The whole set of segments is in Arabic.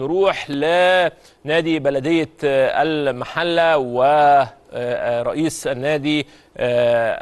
نروح لنادي بلدية المحلة ورئيس النادي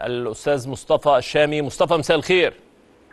الأستاذ مصطفى الشامي. مصطفى مساء الخير.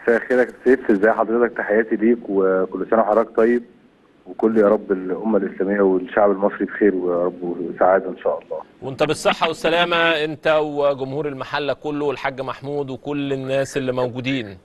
مساء الخير يا سيف. ازي حضرتك تحياتي ليك وكل سنة وحضرتك طيب؟ وكل يا رب الأمة الإسلامية والشعب المصري بخير ويا رب وسعادة إن شاء الله. وأنت بالصحة والسلامة أنت وجمهور المحلة كله والحاج محمود وكل الناس اللي موجودين.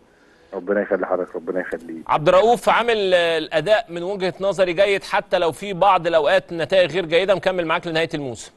ربنا يخلي حضرتك ربنا يخليك. عبد الرؤوف عامل الأداء من وجهة نظري جيد حتى لو في بعض الأوقات النتائج غير جيدة مكمل معاك لنهاية الموسم.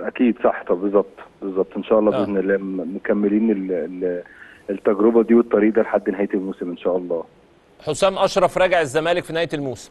أكيد صح. طب بالظبط بالظبط. إن شاء الله آه. باذن الله م- مكملين ال- ال- التجربة دي والطريق ده لحد نهاية الموسم إن شاء الله. حسام أشرف راجع الزمالك في نهاية الموسم.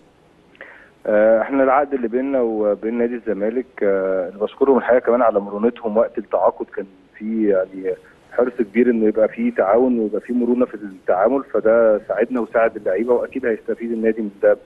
آه، إحنا العقد اللي بيننا وبين نادي الزمالك آه، بشكرهم الحقيقة كمان على مرونتهم وقت التعاقد. كان في يعني حرص كبير إنه يبقى في تعاون ويبقى في مرونة في التعامل فده ساعدنا وساعد اللعيبة وأكيد هيستفيد النادي من ده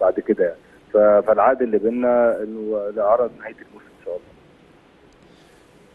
بعد كده يعني. فالعقد اللي بيننا إنه لعرض نهاية الموسم إن شاء الله.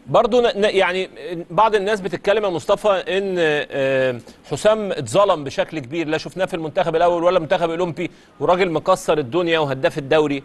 برضو يعني بعض الناس بتتكلم يا مصطفى إن آه، حسام اتظلم بشكل كبير لا شفناه في المنتخب الأول ولا المنتخب الأولمبي وراجل مكسر الدنيا وهداف الدوري.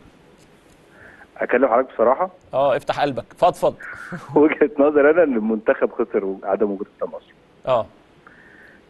أكلم حضرتك بصراحة. آه افتح قلبك. فضفض. وجهة نظر أنا إن المنتخب خسر عدم وجود اشرف آه.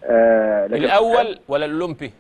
آه الأول ولا الأولمبي؟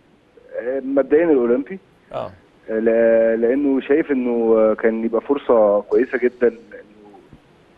آه، مبدئيا الأولمبي. آه. ل- لأنه شايف إنه كان يبقى فرصة كويسة جدا. إنه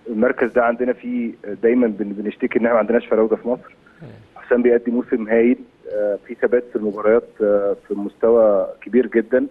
المركز ده عندنا فيه دايما بن- بنشتكي إن إحنا ما عندناش فراوده في مصر. حسام بيأدي موسم هايل. آه، في ثبات في المباريات آه، في مستوى كبير جدا. آه،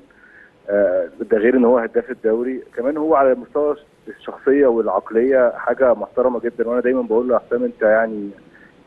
ده غير إن هو هداف الدوري. كمان هو على المستوى الشخصية والعقلية حاجة محترمة جدا وأنا دايما بقول له يا حسام أنت يعني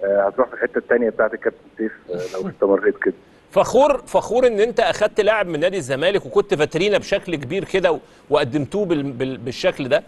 آه، هتروح في الحتة الثانية بتاعت الكابتن سيف آه، لو استمريت كده. فخور فخور إن أنت أخدت لاعب من نادي الزمالك وكنت فاترينا بشكل كبير كده وقدمتوه بال- بال- بالشكل ده.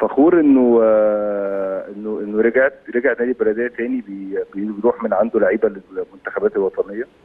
فخور إنه آه، إنه إنه رجعت رجع نادي البلدية تاني بي- بيروح من عنده لعيبة للمنتخبات الوطنية. آه، آه،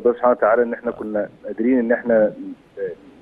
ربنا سبحانه وتعالى إن إحنا كنا قادرين إن إحنا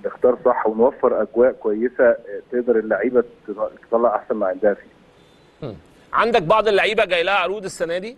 نختار صح ونوفر أجواء كويسة تقدر اللعيبة تط- تطلع أحسن ما عندها فيه. عندك بعض اللعيبة جاي لها عروض السنة دي؟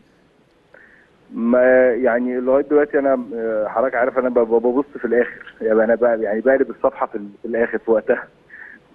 ما يعني لغاية دلوقتي أنا حضرتك عارف أنا ببص في الآخر. يعني أنا بقى يعني بقلب الصفحة في, ال- في الآخر في وقتها.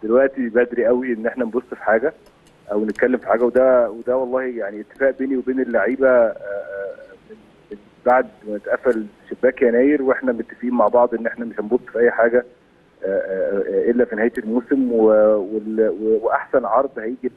دلوقتي بدري قوي إن إحنا نبص في حاجة أو نتكلم في حاجة وده وده والله يعني اتفاق بيني وبين اللعيبة آه، آه، بعد ما اتقفل شباك يناير وإحنا متفقين مع بعض ان إحنا مش هنبص في اي حاجة آه، آه، آه، إلا في نهاية الموسم. وأحسن عرض هيجي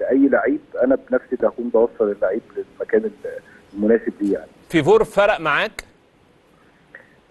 لأي لعيب. أنا بنفسي اللي هكون بوصل اللعيب للمكان المناسب ليه يعني. فيفور فرق معاك؟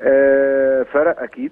آه، فرق أكيد.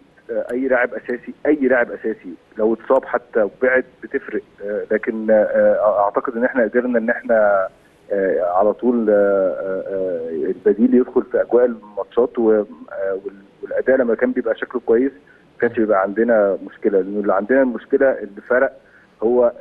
أي لاعب أساسي أي لاعب أساسي لو اتصاب حتى وبعد بتفرق. لكن أعتقد إن إحنا قدرنا إن إحنا على طول آه، آه، آه، البديل يدخل في أجواء الماتشات آه، والأداء لما كان بيبقى شكله كويس ما كانش بيبقى عندنا مشكلة. لأنه اللي عندنا المشكلة اللي فرق هو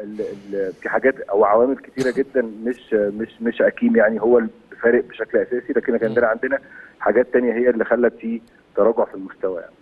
في حاجات أو عوامل كتيرة جدا مش مش مش أكيم يعني هو اللي فارق بشكل أساسي. لكن كان عندنا عندنا حاجات تانية هي اللي خلت فيه تراجع في المستوى يعني.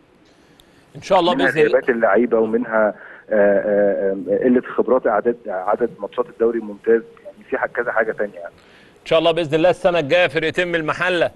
إن شاء الله بإذن الله. غيابات اللعيبة ومنها آه، آه، آه، قلة خبرات أعداد عدد ماتشات الدوري الممتاز. في حاجة- كذا حاجة تانية يعني. إن شاء الله بإذن الله السنة الجاية فرقتين من المحلة.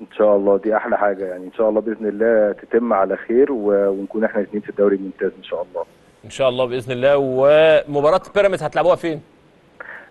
إن شاء الله دي أحلى حاجة يعني. إن شاء الله بإذن الله تتم على خير ونكون إحنا الاثنين في الدوري الممتاز إن شاء الله. إن شاء الله بإذن الله. ومباراة بيراميدز هتلعبوها فين؟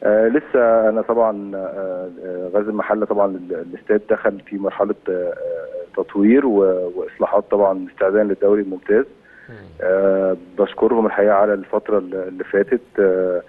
آه لسه أنا طبعا آه آه، غزل المحلة طبعا ال- الاستاد دخل في مرحلة آه آه، تطوير و- وإصلاحات طبعا استعدادا للدوري الممتاز. آه بشكرهم الحقيقة على الفترة اللي فاتت. آه،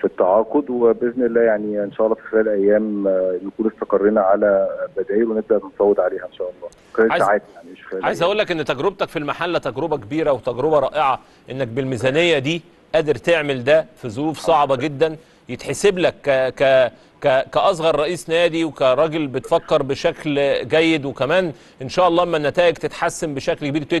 في التعاقد وبإذن الله يعني إن شاء الله في خلال أيام آه، نكون استقرينا على بدائل ونبدأ نفوض عليها إن شاء الله خلال عايز- ساعات يعني مش خلال عايز. أقول لك إن تجربتك في المحله تجربة كبيرة وتجربة رائعة إنك بالميزانية دي قادر تعمل ده في ظروف صعبة جدا يتحسب لك ك ك ك كأصغر رئيس نادي وكراجل بتفكر بشكل جيد وكمان إن شاء الله اما النتائج تتحسن بشكل كبير تبتدي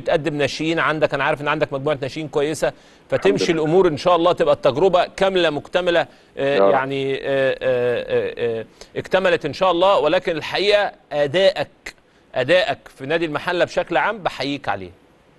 تقدم ناشئين عندك أنا عارف إن عندك مجموعة ناشئين كويسة فتمشي. الأمور إن شاء الله تبقى التجربة كاملة مكتملة آه،. يعني آه، آه، اكتملت إن شاء الله ولكن الحقيقة أدائك أدائك في نادي المحلة بشكل عام بحييك عليه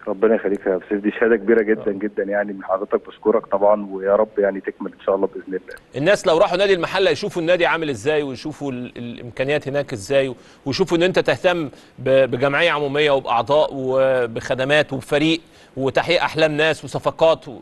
ربنا يخليك يا أستاذ دي شهادة كبيرة جدا جدا يعني من حضرتك بشكرك طبعا ويا رب يعني تكمل إن شاء الله بإذن الله. الناس لو راحوا نادي المحلة يشوفوا النادي عامل إزاي ويشوفوا ال- الإمكانيات هناك إزاي ويشوفوا إن أنت تهتم بجمعية عمومية وبأعضاء وبخدمات وبفريق وتحقيق أحلام ناس وصفقات و-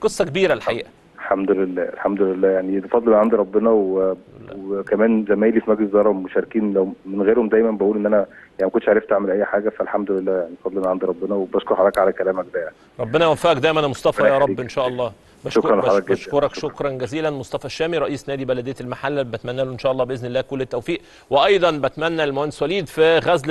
قصة كبيرة الحقيقة. الحمد لله الحمد لله. يعني ده فضل من عند ربنا و... وكمان زمايلي في مجلس الإدارة والمشاركين لو من غيرهم دايما بقول إن أنا يعني ما كنتش عرفت أعمل أي حاجة فالحمد لله يعني فضل من عند ربنا. وبشكر حضرتك على كلامك ده يعني. ربنا يوفقك دايما يا مصطفى يا رب. إن شاء الله. شكراً بشكر لحضرتك جداً. بشكرك شكراً. شكرا جزيلا مصطفى الشامي رئيس نادي بلدية المحلة. بتمنى له إن شاء الله بإذن الله كل التوفيق. وأيضا بتمنى للمهندس وليد في غزل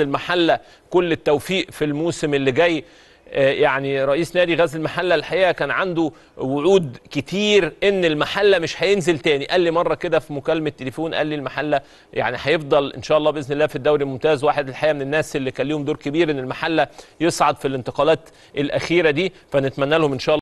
المحلة كل التوفيق في الموسم اللي جاي. يعني رئيس نادي غزل المحلة الحقيقة كان عنده وعود كتير إن المحلة مش هينزل تاني. قال لي مرة كده في مكالمة تليفون قال لي المحلة يعني هيفضل إن شاء الله بإذن الله في الدوري الممتاز. واحد الحقيقة من الناس اللي كان ليهم دور كبير إن المحلة يصعد في الانتقالات الأخيرة دي. فنتمنى لهم إن شاء الله